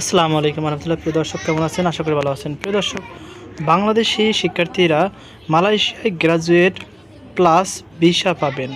আসসালামু আলাইকুম রহমতুল্লাহ। প্রিয় দর্শক, কেমন আছেন? আশা করি ভালো আছেন। প্রিয় দর্শক, বাংলাদেশি শিক্ষার্থীরা মালয়েশিয়ায় গ্রাজুয়েট প্লাস ভিসা পাবেন।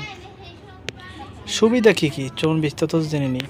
সুবিধা কী কী? চলুন বিস্তারিত জেনে নিই।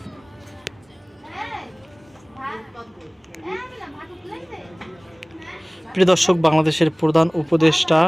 প্রিয় দর্শক, বাংলাদেশের প্রধান উপদেষ্টা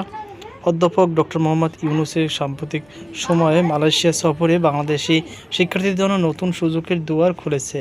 অধ্যাপক ডক্টর মোহাম্মদ ইউনুসের সাম্প্রতিক সময়ে মালয়েশিয়া সফরে বাংলাদেশি শিক্ষার্থীদের জন্য নতুন সুযোগের দুয়ার খুলেছে।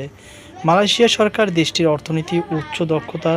মালয়েশিয়া সরকার দেশটির অর্থনীতি, উচ্চ দক্ষতা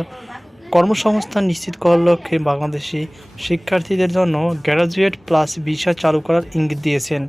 কর্মসংস্থান নিশ্চিত করার লক্ষ্যে বাংলাদেশি শিক্ষার্থীদের জন্য গ্র্যাজুয়েট প্লাস ভিসা চালু করার ইঙ্গিত দিয়েছেন।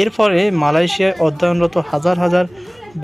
এর ফলে মালয়েশিয়ায় অধ্যয়নরত হাজার হাজার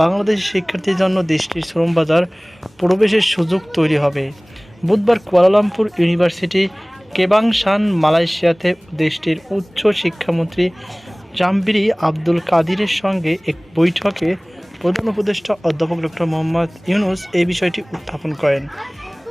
বাংলাদেশি শিক্ষার্থীর জন্য দেশটির শ্রম বাজার প্রবেশের সুযোগ তৈরি হবে। বুধবার কুয়ালালামপুর ইউনিভার্সিটি কেবাংশান, মালয়েশিয়াতে দেশটির উচ্চ শিক্ষামন্ত্রী জাম্বিরি আব্দুল কাদিরের সঙ্গে এক বৈঠকে প্রধান উপদেষ্টা অধ্যাপক ডক্টর মোহাম্মদ ইউনুস এই বিষয়টি উত্থাপন করেন।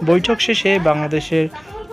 বৈঠক শেষে বাংলাদেশের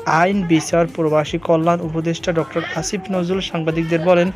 আইন, বিচার, প্রবাসী কল্যাণ উপদেষ্টা ডক্টর আসিফ নজরুল সাংবাদিকদের বলেন,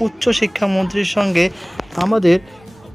উচ্চ শিক্ষামন্ত্রীর সঙ্গে আমাদের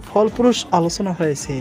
ফলপ্রসূ আলোচনা হয়েছে।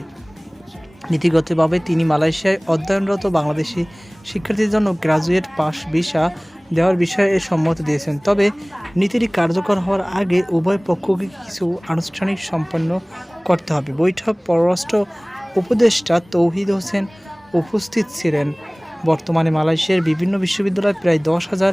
নীতিগতভাবে তিনি মালয়েশিয়ায় অধ্যয়নরত বাংলাদেশি শিক্ষার্থীদের জন্য গ্রাজুয়েট পাস ভিসা দেওয়ার বিষয়ে সম্মত দিয়েছেন। তবে নীতিটি কার্যকর হওয়ার আগে উভয় পক্ষকে কিছু আনুষ্ঠানিক সম্পন্ন করতে হবে। বৈঠক পররাষ্ট্র উপদেষ্টা তৌহিদ হোসেন উপস্থিত ছিলেন। বর্তমানে মালয়েশিয়ার বিভিন্ন বিশ্ববিদ্যালয়ে প্রায় দশ হাজার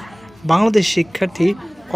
বাংলাদেশ শিক্ষার্থী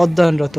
অধ্যয়নরত।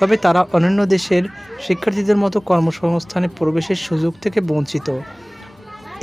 তবে তারা অন্যান্য দেশের শিক্ষার্থীদের মতো কর্মসংস্থানে প্রবেশের সুযোগ থেকে বঞ্চিত।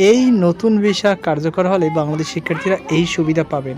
এই নতুন ভিসা কার্যকর হলে বাংলাদেশ শিক্ষার্থীরা এই সুবিধা পাবেন।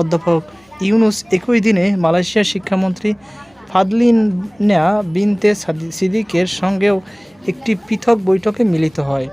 অধ্যাপক ইউনুস একই দিনে মালয়েশিয়ার শিক্ষামন্ত্রী ফাদলিনা বিনতে সাদি- সিদ্দিকের সঙ্গেও একটি পৃথক বৈঠকে মিলিত হয়।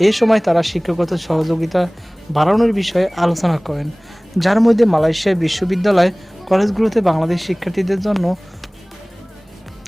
এ সময় তারা শিক্ষাগত সহযোগিতা বাড়ানোর বিষয়ে আলোচনা করেন। যার মধ্যে মালয়েশিয়ার বিশ্ববিদ্যালয় কলেজগুলোতে বাংলাদেশ শিক্ষার্থীদের জন্য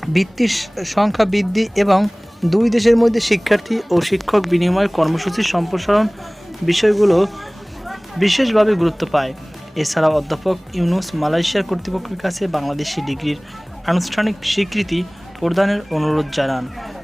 বৃত্তির সংখ্যা বৃদ্ধি এবং দুই দেশের মধ্যে শিক্ষার্থী ও শিক্ষক বিনিময় কর্মসূচির সম্প্রসারণ বিষয়গুলো বিশেষভাবে গুরুত্ব পায়। এছাড়াও অধ্যাপক ইউনুস মালয়েশিয়ার কর্তৃপক্ষের কাছে বাংলাদেশি ডিগ্রির আনুষ্ঠানিক স্বীকৃতি প্রদানের অনুরোধ জানান।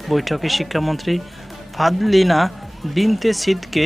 বৈঠকে শিক্ষামন্ত্রী ফাদলিনা বিনতে সিদকে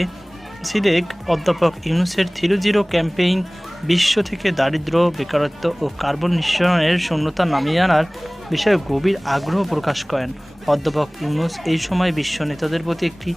সিদেক অধ্যাপক ইউনুসের থ্রি জিরো ক্যাম্পেইন বিশ্ব থেকে দারিদ্র্য বেকারত্ব ও কার্বন নিঃসরণের শূন্যতা নামিয়ে আনার বিষয়ে গভীর আগ্রহ প্রকাশ করেন। অধ্যাপক ইউনুস এই সময় বিশ্ব নেতাদের প্রতি একটি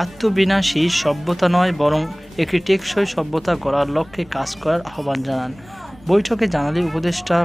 আত্মবিনাশী সভ্যতা নয়, বরং একটি টেকসই সভ্যতা গড়ার লক্ষ্যে কাজ করার আহ্বান জানান। বৈঠকে জানালি উপদেষ্টা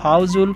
ফাউজুল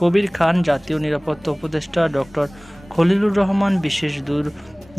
কবির খান, জাতীয় নিরাপত্তা উপদেষ্টা ডক্টর খলিলুর রহমান, বিশেষ দূর,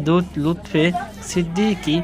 দূত লুৎফে সিদ্দিকী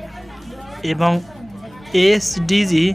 এবং এসডিজি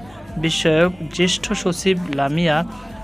বিষয়ক জ্যেষ্ঠ সচিব লামিয়া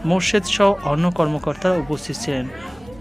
মোর্শেদ সহ অন্য কর্মকর্তারা উপস্থিত ছিলেন।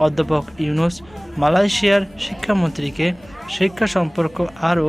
অধ্যাপক ইউনুস মালয়েশিয়ার শিক্ষামন্ত্রীকে শিক্ষা সম্পর্ক আরও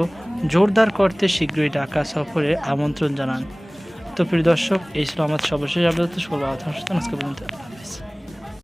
জোরদার করতে শীঘ্রই ঢাকা সফরে আমন্ত্রণ জানান। তো প্রিয় দর্শক, এই ছিল আমার সর্বশেষ আবেদন সকল আজকে পর্যন্ত